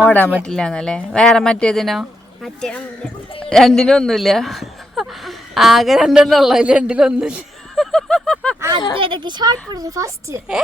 ഓടാൻ പറ്റില്ല എന്നല്ലേ വേറെ മറ്റേതിനോ. രണ്ടിനും ഒന്നുമില്ല ആകെ രണ്ടെണ്ണം ഉള്ളു അതിൽ രണ്ടിനും ഒന്നുമില്ല ആദ്യമായിട്ടൊക്കെ ഷോർട്ട് പുട്ട് ഫസ്റ്റ് ഏ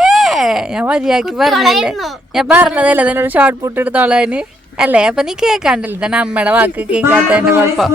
ഞാൻ മര്യാദയ്ക്ക് പറഞ്ഞല്ലേ ഞാൻ പറഞ്ഞതല്ലേ അതിനൊരു ഷോർട്ട് പുട്ട് എടുത്തോളാന് അല്ലേ അപ്പൊ നീ കേക്കാണ്ടല്ലേ തന്നെ അമ്മയുടെ വാക്ക് കേൾക്കാത്തതിന്റെ കുഴപ്പം.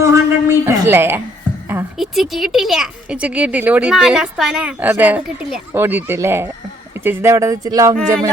ഇച്ചക്ക് കിട്ടില്ല ഇച്ചക്ക് കിട്ടില്ല ഓടിയിട്ട്? നാലാം സ്ഥാനം. അതെ. കിട്ടില്ല ഓടിയിട്ടില്ലേ? ചേച്ചിന്റെ അവിടെ വെച്ച് ലോങ് ജമ്പ്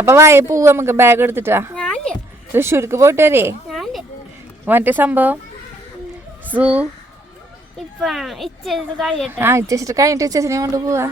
അപ്പൊ വായ പോവാ നമുക്ക് ബാഗ് എടുത്തിട്ടാ? തൃശ്ശൂർക്ക് പോയിട്ട് വരേ? മറ്റേ സംഭവം? സൂ. ആ ഇച്ചിട്ട് കഴിഞ്ഞിട്ട് ഇച്ചിനെ കൊണ്ട് പോവാ.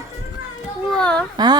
ആ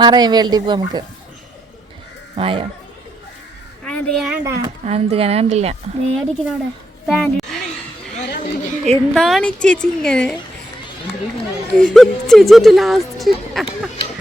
മറയും വേൾഡിൽ പോവാ നമുക്ക്. മായോ. ആനന്ദ കണ്ടില്ല. എന്താണ് ഈ ചേച്ചി ഇങ്ങനെ? ചേച്ചിട്ട് ലാസ്റ്റ്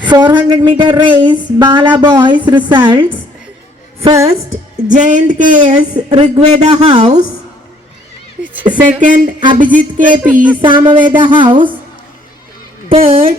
400 മീറ്റർ റേസ് ബാല boys results. First Jayant KS Rigveda House second Abhijit KP Samaveda House third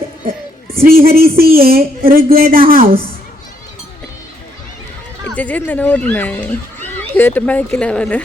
Srihari CA Rigveda House ചേച്ചി എന്തിനാ ഓടണേ കേട്ട് ബാക്കിലാവാന്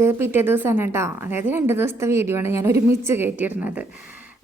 ഇത് പിറ്റേ ദിവസമാണ് കേട്ടോ. അതായത് രണ്ട് ദിവസത്തെ വീഡിയോ ആണ് ഞാൻ ഒരുമിച്ച് കയറ്റിയിടുന്നത്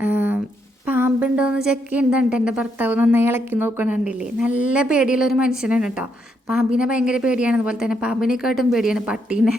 ആം, പാമ്പുണ്ടോയെന്ന് ചെക്ക് ചെയ്യുന്നുണ്ട് എന്റെ ഭർത്താവ് നന്നായി ഇളക്കി നോക്കണുണ്ടില്ലേ. നല്ല പേടിയുള്ള ഒരു മനുഷ്യനാണ് കേട്ടോ പാമ്പിനെ ഭയങ്കര പേടിയാണ്. അതുപോലെ തന്നെ പാമ്പിനെക്കാട്ടും പേടിയാണ് പട്ടീനെ.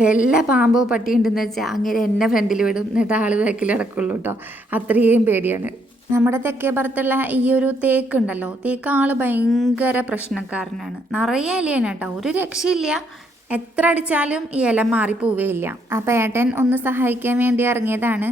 വല്ല പാമ്പോ പട്ടി ഉണ്ടെന്ന് വെച്ചാൽ അങ്ങനെ എന്നെ ഫ്രണ്ടിൽ വിടും. എന്നിട്ട് ആൾ ബാക്കിൽ ഇടക്കുള്ളൂ കേട്ടോ അത്രയും പേടിയാണ്. നമ്മുടെ തെക്കേ ഭർത്തുള്ള ഈ ഒരു തേക്ക് ഉണ്ടല്ലോ. തേക്ക് ആൾ ഭയങ്കര പ്രശ്നക്കാരനാണ്. നിറയെ ഇലയാണ് കേട്ടോ ഒരു രക്ഷയില്ല. എത്ര അടിച്ചാലും ഈ ഇല മാറി പോവുകയില്ല അപ്പോൾ ഏട്ടൻ ഒന്ന് സഹായിക്കാൻ വേണ്ടി ഇറങ്ങിയതാണ്.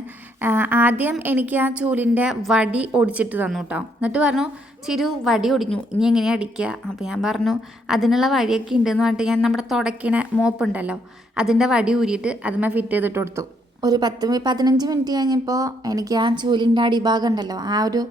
ആദ്യം എനിക്ക് ആ ചൂലിന്റെ വടി ഒടിച്ചിട്ട് തന്നു കേട്ടോ എന്നിട്ട് പറഞ്ഞു ചിരു വടി ഒടിഞ്ഞു. ഇനി എങ്ങനെയാണ് അടിക്കുക അപ്പോൾ ഞാൻ പറഞ്ഞു അതിനുള്ള വഴിയൊക്കെ ഉണ്ടെന്ന് പറഞ്ഞിട്ട് ഞാൻ നമ്മുടെ തുടയ്ക്കണ മോപ്പുണ്ടല്ലോ അതിന്റെ വടി ഊരിയിട്ട് അതുമ്മ ഫിറ്റ് ചെയ്തിട്ട് കൊടുത്തു. ഒരു പത്ത് പതിനഞ്ച് മിനിറ്റ് കഴിഞ്ഞപ്പോൾ എനിക്ക് ആ ചൂലിന്റെ അടിഭാഗം ഉണ്ടല്ലോ ആ ഒരു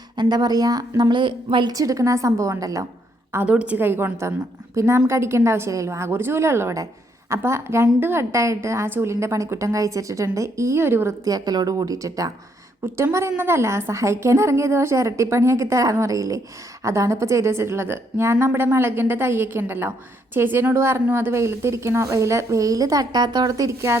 എന്താ പറയുക നമ്മൾ വലിച്ചെടുക്കുന്ന സംഭവം ഉണ്ടല്ലോ. അതൊടിച്ച് കൈ കൊണ്ട് തന്നു. പിന്നെ നമുക്ക് അടിക്കേണ്ട ആവശ്യമില്ലല്ലോ. ആ ഒരു ചൂലുള്ളൂ ഇവിടെ. അപ്പോൾ രണ്ട് വട്ടമായിട്ട് ആ ചൂലിന്റെ പണിക്കുറ്റം കഴിച്ചിട്ടിട്ടുണ്ട്. ഈ ഒരു വൃത്തിയാക്കലോട് കൂടിയിട്ടിട്ടാണ് കുറ്റം പറയുന്നതല്ല. സഹായിക്കാൻ ഇറങ്ങിയത് പക്ഷേ ഇരട്ടിപ്പണിയാക്കി തരാമെന്ന് പറയില്ലേ. അതാണ് ഇപ്പോൾ ചെയ്തു വെച്ചിട്ടുള്ളത്. ഞാൻ നമ്മുടെ മിളകിന്റെ തൈയൊക്കെ ഉണ്ടല്ലോ. ചേച്ചിയനോട് പറഞ്ഞു അത് വെയിലത്തിരിക്കണോ? വെയിൽ വെയിൽ തട്ടാത്തോടത്ത് ഇരിക്കാ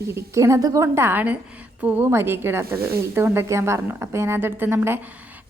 ഇരിക്കണത് കൊണ്ടാണ് പൂവ് മരിയൊക്കെ ഇടാത്തത്. വെയിലത്ത് കൊണ്ടൊക്കെ ഞാൻ പറഞ്ഞു. അപ്പോൾ ഞാൻ അതെടുത്ത് നമ്മുടെ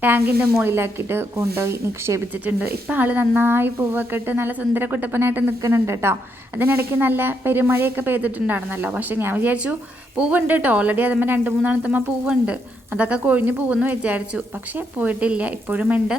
ടാങ്കിന്റെ മുകളിലാക്കിയിട്ട് കൊണ്ടുപോയി നിക്ഷേപിച്ചിട്ടുണ്ട്. ഇപ്പം ആൾ നന്നായി പൂവൊക്കെ ഇട്ട് നല്ല സുന്ദര കുട്ടപ്പനായിട്ട് നിൽക്കുന്നുണ്ട് കേട്ടോ. അതിനിടയ്ക്ക് നല്ല പെരുമഴയൊക്കെ പെയ്തിട്ടുണ്ടായിരുന്നല്ലോ. പക്ഷെ ഞാൻ വിചാരിച്ചു പൂവുണ്ട് കേട്ടോ. ഓൾറെഡി അതുമ്പോൾ രണ്ട് മൂന്നാളത്തമ്മ പൂവുണ്ട്. അതൊക്കെ കൊഴിഞ്ഞ് പൂവെന്ന് വിചാരിച്ചു. പക്ഷേ പോയിട്ടില്ല. ഇപ്പോഴും ഉണ്ട്.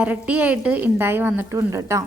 ഇരട്ടിയായിട്ട് ഉണ്ടായി വന്നിട്ടുണ്ട് കേട്ടോ.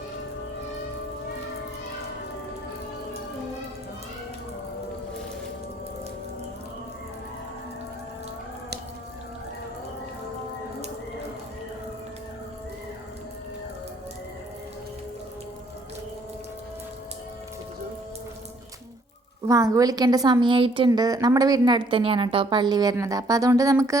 വിളിക്കേണ്ട സമയമായിട്ടുണ്ട് നമ്മുടെ വീടിന്റെ അടുത്ത് തന്നെയാണ് കേട്ടോ പള്ളി വരുന്നത്. അപ്പോൾ അതുകൊണ്ട് നമുക്ക്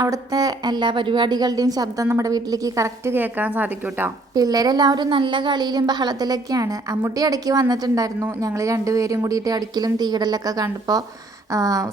അവിടുത്തെ എല്ലാ പരിപാടികളുടെയും ശബ്ദം നമ്മുടെ വീട്ടിലേക്ക് കറക്റ്റ് കേൾക്കാൻ സാധിക്കും കേട്ടോ. പിള്ളേരെല്ലാവരും നല്ല കളിയിലും ബഹളത്തിലൊക്കെയാണ്. അമ്മുട്ടി ഇടയ്ക്ക് വന്നിട്ടുണ്ടായിരുന്നു. ഞങ്ങൾ രണ്ടുപേരും കൂടിയിട്ട് അടുക്കിലും തീയിടലൊക്കെ കണ്ടപ്പോൾ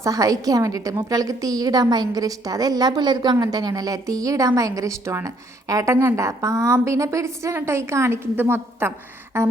സഹായിക്കാൻ വേണ്ടിയിട്ട്. മൂപ്പരാൾക്ക് തീയിടാൻ ഭയങ്കര ഇഷ്ടമാണ് അത് എല്ലാ പിള്ളേർക്കും അങ്ങനെ തന്നെയാണ് അല്ലേ? തീയിടാൻ ഭയങ്കര ഇഷ്ടമാണ്. ഏട്ടൻ കണ്ട പാമ്പിനെ പിടിച്ചിട്ടാണ് കേട്ടോ ഈ കാണിക്കുന്നത് മൊത്തം.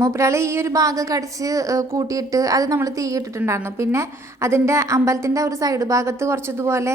മൂപ്പരാൾ ഈ ഒരു ഭാഗം കടിച്ച് കൂട്ടിയിട്ട് അത് നമ്മൾ തീയിട്ടിട്ടുണ്ടായിരുന്നു പിന്നെ അതിന്റെ അമ്പലത്തിന്റെ ഒരു സൈഡ് ഭാഗത്ത് കുറച്ചതുപോലെ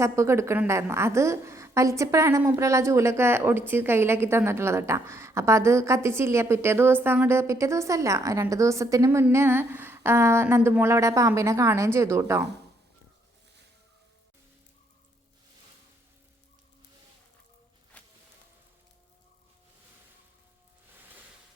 ചപ്പ് കെടുക്കണുണ്ടായിരുന്നു അത് വലിച്ചപ്പോഴാണ് മൂപ്പരാൾ ആ ചൂലൊക്കെ ഒടിച്ച് കയ്യിലാക്കി തന്നിട്ടുള്ളത് കേട്ടോ. അപ്പോൾ അത് കത്തിച്ചില്ല. പിറ്റേ ദിവസം അങ്ങോട്ട് പിറ്റേ ദിവസമല്ല രണ്ട് ദിവസത്തിന് മുന്നേ നന്ദുമോൾ അവിടെ പാമ്പിനെ കാണുകയും ചെയ്തു കേട്ടോ.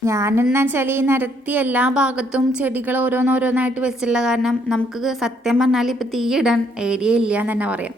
ഞാനെന്ന് വെച്ചാൽ ഈ നിരത്തി എല്ലാ ഭാഗത്തും ചെടികൾ ഓരോന്നോരോന്നായിട്ട് വെച്ചിട്ടുള്ള കാരണം നമുക്ക് സത്യം പറഞ്ഞാൽ ഇപ്പോൾ തീയിടാൻ ഏരിയ ഇല്ല എന്ന് തന്നെ പറയാം.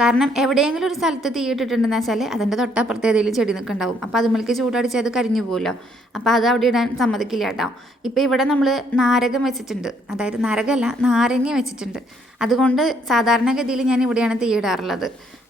കാരണം എവിടെയെങ്കിലും ഒരു സ്ഥലത്ത് തീയിട്ടിട്ടുണ്ടെന്ന് വെച്ചാൽ അതിന്റെ തൊട്ടപ്പുറത്ത് ഏതെങ്കിലും ചെടി നിൽക്കുന്നുണ്ടാവും. അപ്പോൾ അതുമ്മലേക്ക് ചൂടടിച്ച് അത് കരിഞ്ഞു പോകുമല്ലോ അപ്പോൾ അത് അവിടെ ഇടാൻ സമ്മതിക്കില്ല കേട്ടോ. ഇപ്പോൾ ഇവിടെ നമ്മൾ നാരകം വെച്ചിട്ടുണ്ട്. അതായത് നാരകമല്ല നാരങ്ങ വെച്ചിട്ടുണ്ട്. അതുകൊണ്ട് സാധാരണഗതിയിൽ ഞാൻ ഇവിടെയാണ് തീ ഇടാറുള്ളത്.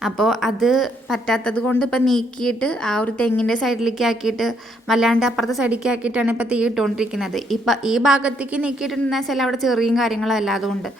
അപ്പോൾ അത് പറ്റാത്തത് കൊണ്ട് ഇപ്പം നീക്കിയിട്ട് ആ ഒരു തെങ്ങിന്റെ സൈഡിലേക്ക് ആക്കിയിട്ട് വല്ലാണ്ട് അപ്പുറത്തെ സൈഡിലേക്ക് ആക്കിയിട്ടാണ് ഇപ്പോൾ തീ ഇട്ടുകൊണ്ടിരിക്കുന്നത്. ഇപ്പം ഈ ഭാഗത്തേക്ക് നീക്കിയിട്ടുണ്ടെന്ന് വെച്ചാൽ അവിടെ ചെറിയും കാര്യങ്ങളും അല്ല അതുകൊണ്ട്.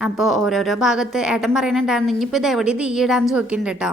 അപ്പോൾ ഓരോരോ ഭാഗത്ത് ഏട്ടൻ പറയുന്നുണ്ടായിരുന്നു ഇനിയിപ്പോൾ ഇത് എവിടെ തീയിടാന്ന് ചോദിക്കുന്നുണ്ട് കേട്ടോ.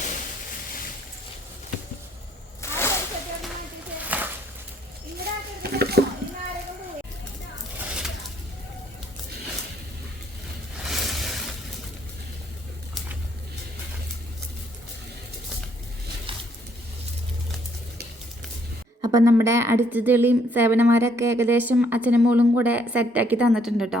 അപ്പം നമ്മുടെ അടുത്ത തെളിയും സേവനമാരൊക്കെ ഏകദേശം അച്ഛനും മോളും കൂടെ സെറ്റാക്കി തന്നിട്ടുണ്ട് കേട്ടോ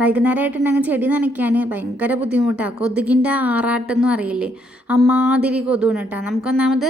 വൈകുന്നേരമായിട്ടുണ്ടെങ്കിൽ ചെടി നനയ്ക്കാൻ ഭയങ്കര ബുദ്ധിമുട്ടാണ് കൊതുകിന്റെ ആറാട്ടെന്നും അറിയില്ലേ? അമ്മാതിരി കൊതുകാണ് കേട്ടോ നമുക്കൊന്നാമത്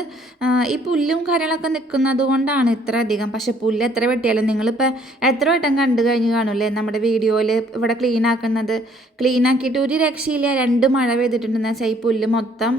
ഈ പുല്ലും കാര്യങ്ങളൊക്കെ നിൽക്കുന്നത് കൊണ്ടാണ് ഇത്ര അധികം. പക്ഷെ പുല്ല് എത്ര വെട്ടിയാലും നിങ്ങളിപ്പോൾ എത്ര വട്ടം കണ്ടു കഴിഞ്ഞ് കാണൂലേ നമ്മുടെ വീഡിയോയിൽ ഇവിടെ ക്ലീൻ ആക്കുന്നത്. ക്ലീൻ ആക്കിയിട്ട് ഒരു രക്ഷയില്ല. രണ്ട് മഴ പെയ്തിട്ടുണ്ടെന്ന് വെച്ചാൽ ഈ പുല്ല് മൊത്തം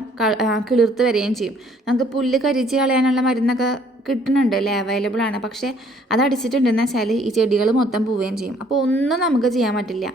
കിളിർത്ത് വരികയും ചെയ്യും. നമുക്ക് പുല്ല് കരിച്ച് കളയാനുള്ള മരുന്നൊക്കെ കിട്ടുന്നുണ്ട് അല്ലേ അവൈലബിൾ ആണ്. പക്ഷേ അത് അടിച്ചിട്ടുണ്ടെന്ന് വെച്ചാൽ ഈ ചെടികൾ മൊത്തം പോവുകയും ചെയ്യും. അപ്പോൾ ഒന്നും നമുക്ക് ചെയ്യാൻ പറ്റില്ല.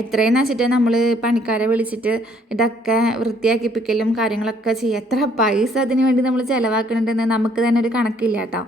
എത്രയെന്ന് വെച്ചിട്ട് നമ്മൾ പണിക്കാരെ വിളിച്ചിട്ട് ഇതൊക്കെ വൃത്തിയാക്കിപ്പിക്കലും കാര്യങ്ങളൊക്കെ ചെയ്യുക എത്ര പൈസ അതിന് വേണ്ടി നമ്മൾ ചിലവാക്കുന്നുണ്ടെന്ന് നമുക്ക് തന്നെ ഒരു കണക്കില്ല കേട്ടോ.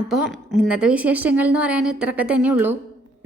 അപ്പോൾ ഇന്നത്തെ വിശേഷങ്ങൾ എന്ന് പറയാൻ ഇത്രയൊക്കെ തന്നെയുള്ളൂ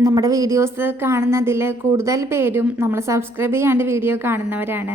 നമ്മുടെ വീഡിയോസ് കാണുന്നതിൽ കൂടുതൽ പേരും നമ്മൾ സബ്സ്ക്രൈബ് ചെയ്യാണ്ട് വീഡിയോ കാണുന്നവരാണ്.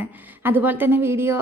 അതുപോലെ തന്നെ വീഡിയോ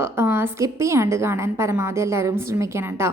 സ്കിപ്പ് ചെയ്യാണ്ട് കാണാൻ പരമാവധി എല്ലാവരും ശ്രമിക്കണം കേട്ടോ.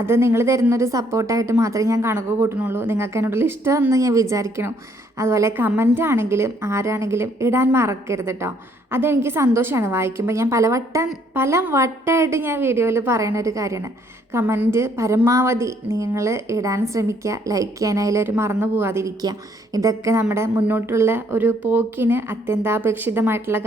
അത് നിങ്ങൾ തരുന്നൊരു സപ്പോർട്ടായിട്ട് മാത്രമേ ഞാൻ കണക്ക് കൂട്ടുന്നുള്ളൂ. നിങ്ങൾക്ക് എന്നോടുള്ള ഇഷ്ടമെന്ന് ഞാൻ വിചാരിക്കണം. അതുപോലെ കമന്റ് ആണെങ്കിലും ആരാണെങ്കിലും ഇടാൻ മറക്കരുത് കേട്ടോ അതെനിക്ക് സന്തോഷമാണ് വായിക്കുമ്പോൾ ഞാൻ പലവട്ടം പല വട്ടമായിട്ട് ഞാൻ വീഡിയോയിൽ പറയുന്ന ഒരു കാര്യമാണ് കമന്റ് പരമാവധി നിങ്ങൾ ഇടാൻ ശ്രമിക്കുക. ലൈക്ക് ചെയ്യാനായാലും മറന്നു പോകാതിരിക്കുക ഇതൊക്കെ നമ്മുടെ മുന്നോട്ടുള്ള ഒരു പോക്കിന് അത്യന്താപേക്ഷിതമായിട്ടുള്ള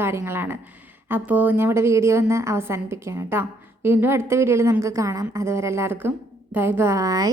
കാര്യങ്ങളാണ്. അപ്പോൾ ഞാൻ ഇവിടെ വീഡിയോ ഒന്ന് അവസാനിപ്പിക്കുകയാണ് കേട്ടോ വീണ്ടും അടുത്ത വീഡിയോയിൽ നമുക്ക് കാണാം. അതുവരെ എല്ലാവർക്കും ബൈ ബൈ.